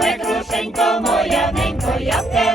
Свекрушенько моя ненько, я тебе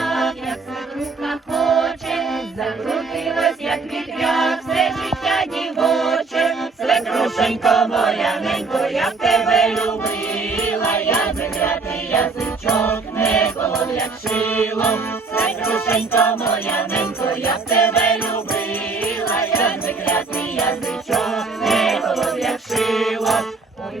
як свекруха хоче, закрутилась, як вітряк, все життя дівоче, свекрушенько моя ненько, я тебе любила, я витрати язичок, не колов як шило, свекрушенько моя ненько, я тебе любила, я витрати язичок, не колов як шило. Ой,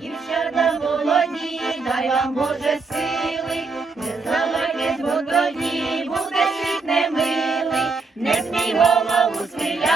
дівчата молоді, дай вам Боже сили,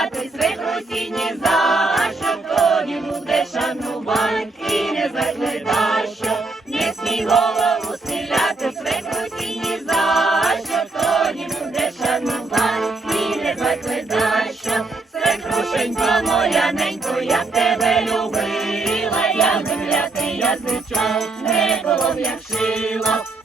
схиляти, свекрусі ні за що, тоді буде шанувати і не закликай, що не смій голову схиляти, свекрусі ні за що, тоді буде шанувати і не закликай, що свекрушенько моя ненько, я тебе любила, я виглятий язичок, не колов як шило,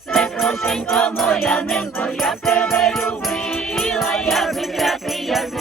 свекрушенько моя ненько, я тебе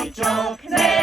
любила, я